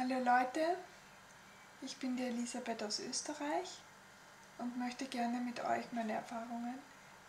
Hallo Leute, ich bin die Elisabeth aus Österreich und möchte gerne mit euch meine Erfahrungen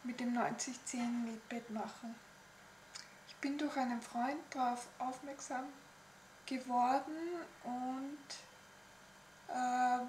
mit dem 9010 Mietbett machen. Ich bin durch einen Freund darauf aufmerksam geworden und äh,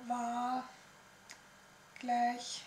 war gleich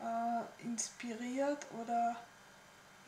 äh, inspiriert oder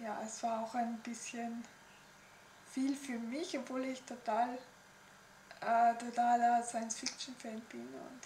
ja, es war auch ein bisschen viel für mich, obwohl ich total äh, totaler Science-Fiction-Fan bin und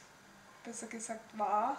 besser gesagt war,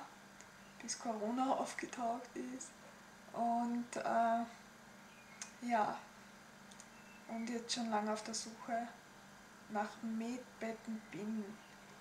bis Corona aufgetaucht ist. Und äh, ja, und jetzt schon lange auf der Suche nach Medbetten bin.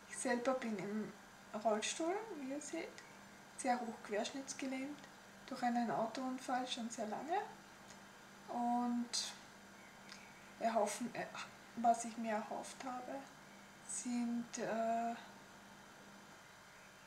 Ich selber bin im Rollstuhl, wie ihr seht, sehr hoch querschnittsgelähmt, durch einen Autounfall schon sehr lange. Und erhoffen, äh, was ich mir erhofft habe, sind, äh,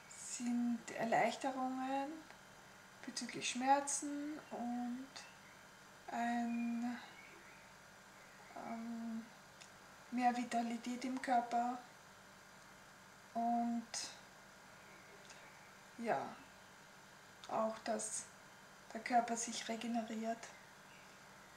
sind Erleichterungen bezüglich Schmerzen und ein, ähm, mehr Vitalität im Körper und ja, auch, dass der Körper sich regeneriert,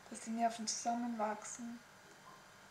dass die Nerven zusammenwachsen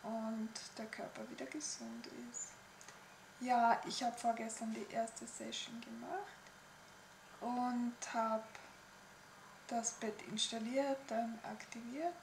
und der Körper wieder gesund ist. Ja, ich habe vorgestern die erste Session gemacht und habe das Bett installiert, dann aktiviert,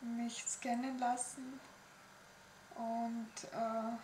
mich scannen lassen und äh,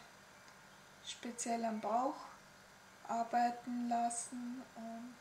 speziell am Bauch arbeiten lassen und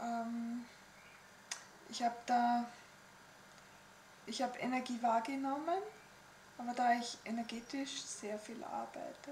ähm, ich habe da ich habe Energie wahrgenommen aber da ich energetisch sehr viel arbeite,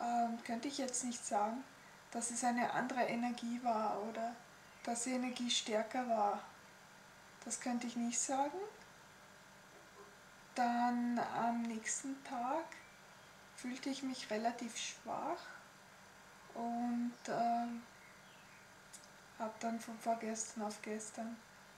ähm, könnte ich jetzt nicht sagen, dass es eine andere Energie war oder dass die Energie stärker war. Das könnte ich nicht sagen. Dann am nächsten Tag fühlte ich mich relativ schwach und äh, habe dann von vorgestern auf gestern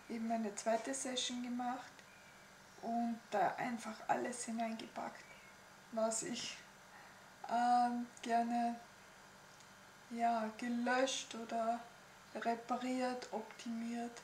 eben eine zweite Session gemacht und da einfach alles hineingepackt, was ich ähm, gerne ja, gelöscht oder repariert, optimiert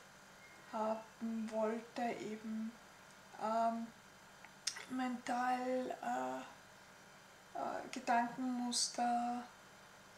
haben wollte, eben ähm, mental äh, äh, Gedankenmuster,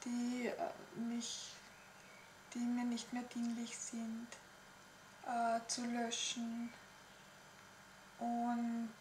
die, äh, mich, die mir nicht mehr dienlich sind, äh, zu löschen und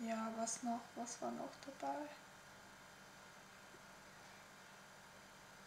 ja, was noch? Was war noch dabei?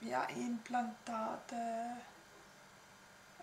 Ja, Implantate.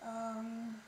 Ähm,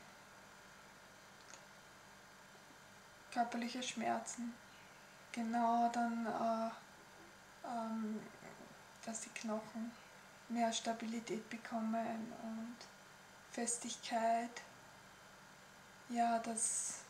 körperliche Schmerzen. Genau, dann, äh, ähm, dass die Knochen mehr Stabilität bekommen und Festigkeit. Ja, das,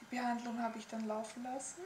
die Behandlung habe ich dann laufen lassen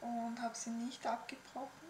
und habe sie nicht abgebrochen.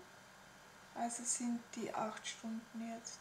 Also sind die acht Stunden jetzt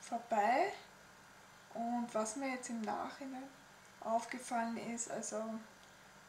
vorbei. Und was mir jetzt im Nachhinein aufgefallen ist, also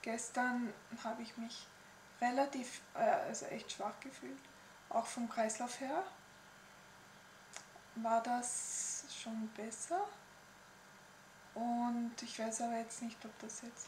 gestern habe ich mich relativ, äh, also echt schwach gefühlt, auch vom Kreislauf her war das schon besser. Und ich weiß aber jetzt nicht, ob das jetzt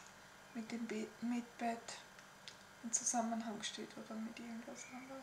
mit dem Be Mitbett in Zusammenhang steht oder mit irgendwas anderem.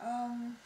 Ähm,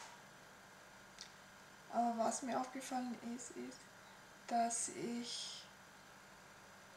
aber was mir aufgefallen ist, ist, dass ich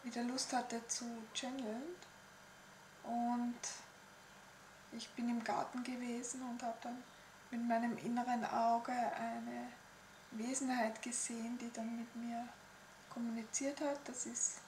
wieder Lust hatte zu channeln und ich bin im Garten gewesen und habe dann mit meinem inneren Auge eine Wesenheit gesehen, die dann mit mir kommuniziert hat. Das ist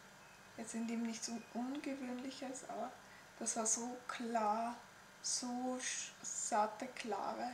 jetzt in dem nichts Ungewöhnliches, aber das war so klar, so satte, klare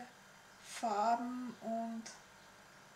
Farben und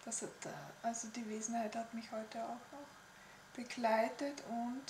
das hat, also die Wesenheit hat mich heute auch noch begleitet und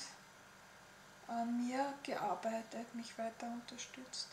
an mir gearbeitet, mich weiter unterstützt,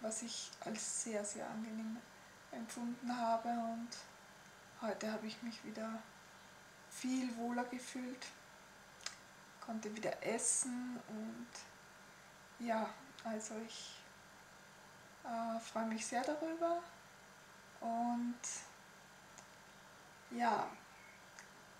was ich als sehr, sehr angenehm empfunden habe und Heute habe ich mich wieder viel wohler gefühlt. konnte wieder essen und ja, also ich äh, freue mich sehr darüber und ja,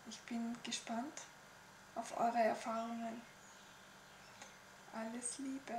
ich bin gespannt auf eure Erfahrungen. Alles Liebe.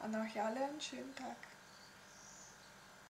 An euch alle einen schönen Tag.